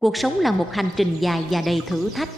cuộc sống là một hành trình dài và đầy thử thách.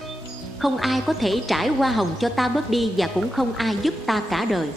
Không ai có thể trải qua hồng cho ta bước đi và cũng không ai giúp ta cả đời.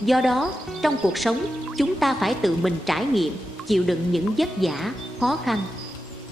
Do đó, trong cuộc sống, chúng ta phải tự mình trải nghiệm, chịu đựng những vất vả, khó khăn.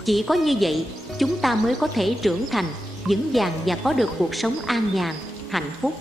Chỉ có như vậy, chúng ta mới có thể trưởng thành, vững vàng và có được cuộc sống an nhàn, hạnh phúc.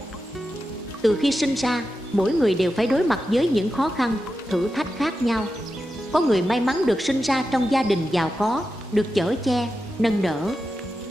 Từ khi sinh ra, mỗi người đều phải đối mặt với những khó khăn, thử thách khác nhau. Có người may mắn được sinh ra trong gia đình giàu có, được chở che nâng đỡ.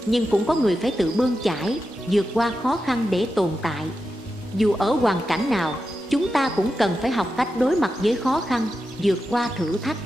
Nhưng cũng có người phải tự bươn chải, vượt qua khó khăn để tồn tại. Dù ở hoàn cảnh nào, chúng ta cũng cần phải học cách đối mặt với khó khăn, vượt qua thử thách.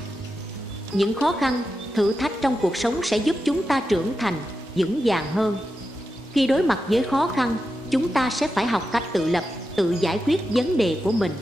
Những khó khăn, thử thách trong cuộc sống sẽ giúp chúng ta trưởng thành, vững vàng hơn. Khi đối mặt với khó khăn, chúng ta sẽ phải học cách tự lập, tự giải quyết vấn đề của mình.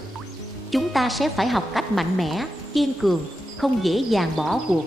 Chúng ta sẽ phải học cách mạnh mẽ, kiên cường, không dễ dàng bỏ cuộc.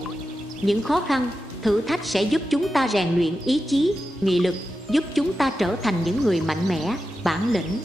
Những khó khăn thử thách sẽ giúp chúng ta rèn luyện ý chí, nghị lực, giúp chúng ta trở thành những người mạnh mẽ, bản lĩnh.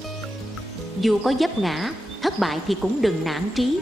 Dù có dấp ngã, thất bại thì cũng đừng nản trí.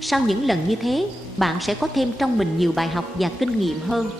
Sau những lần như thế, bạn sẽ có thêm trong mình nhiều bài học và kinh nghiệm hơn.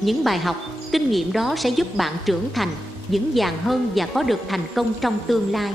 Những bài học, kinh nghiệm đó sẽ giúp bạn trưởng thành, vững vàng hơn và có được thành công trong tương lai.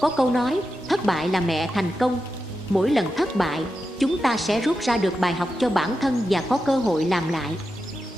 Có câu nói, thất bại là mẹ thành công. Mỗi lần thất bại, chúng ta sẽ rút ra được bài học cho bản thân và có cơ hội làm lại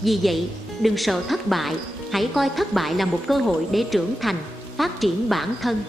vì vậy, đừng sợ thất bại, hãy coi thất bại là một cơ hội để trưởng thành, phát triển bản thân.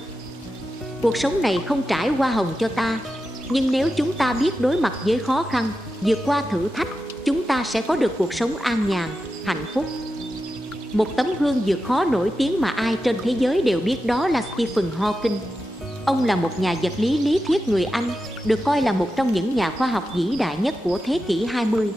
Cuộc sống này không trải qua hồng cho ta, nhưng nếu chúng ta biết đối mặt với khó khăn, vượt qua thử thách, chúng ta sẽ có được cuộc sống an nhàn, hạnh phúc. Một tấm gương vượt khó nổi tiếng mà ai trên thế giới đều biết đó là Stephen Hawking. Ông là một nhà vật lý lý thuyết người Anh, Được coi là một trong những nhà khoa học vĩ đại nhất của thế kỷ 20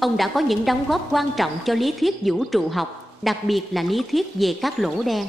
Ông đã có những đóng góp quan trọng cho lý thuyết vũ trụ học Đặc biệt là lý thuyết về các lỗ đen.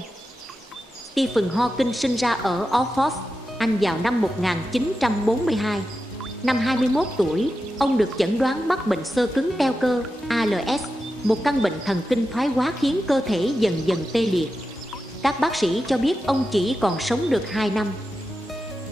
Stephen Hawking sinh ra ở Oxford, Anh vào năm 1942 Năm 21 tuổi, ông được chẩn đoán mắc bệnh sơ cứng teo cơ ALS Một căn bệnh thần kinh thoái hóa khiến cơ thể dần dần tê liệt. Các bác sĩ cho biết ông chỉ còn sống được 2 năm.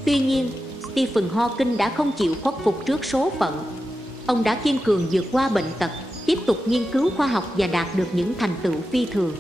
Tuy nhiên, Stephen Hawking đã không chịu khuất phục trước số phận. Ông đã kiên cường vượt qua bệnh tật, tiếp tục nghiên cứu khoa học và đạt được những thành tựu phi thường.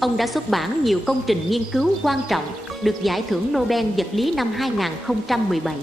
Ông đã xuất bản nhiều công trình nghiên cứu quan trọng, được giải thưởng Nobel vật lý năm 2017.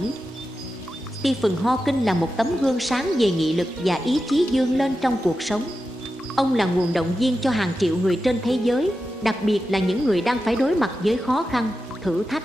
Stephen Hawking là một tấm gương sáng về nghị lực và ý chí dương lên trong cuộc sống. Ông là nguồn động viên cho hàng triệu người trên thế giới, đặc biệt là những người đang phải đối mặt với khó khăn, thử thách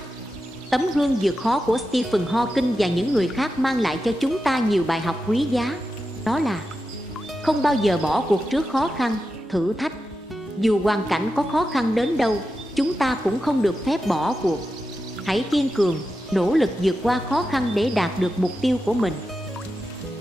Tấm gương vượt khó của Stephen Hawking và những người khác mang lại cho chúng ta nhiều bài học quý giá đó là Không bao giờ bỏ cuộc trước khó khăn, thử thách. Dù hoàn cảnh có khó khăn đến đâu Chúng ta cũng không được phép bỏ cuộc. Hãy kiên cường, nỗ lực vượt qua khó khăn để đạt được mục tiêu của mình.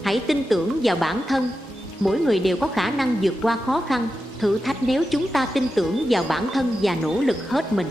Hãy tin tưởng vào bản thân. Mỗi người đều có khả năng vượt qua khó khăn, thử thách nếu chúng ta tin tưởng vào bản thân và nỗ lực hết mình.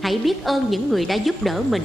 Hãy biết ơn những người đã giúp đỡ mình.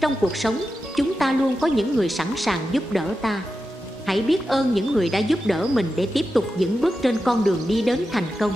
Trong cuộc sống, chúng ta luôn có những người sẵn sàng giúp đỡ ta. Hãy biết ơn những người đã giúp đỡ mình để tiếp tục những bước trên con đường đi đến thành công.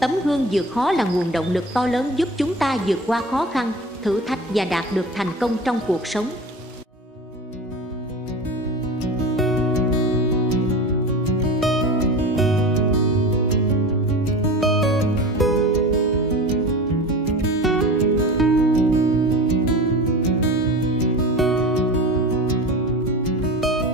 Tấm gương vượt khó là nguồn động lực to lớn giúp chúng ta vượt qua khó khăn, thử thách và đạt được thành công trong cuộc sống.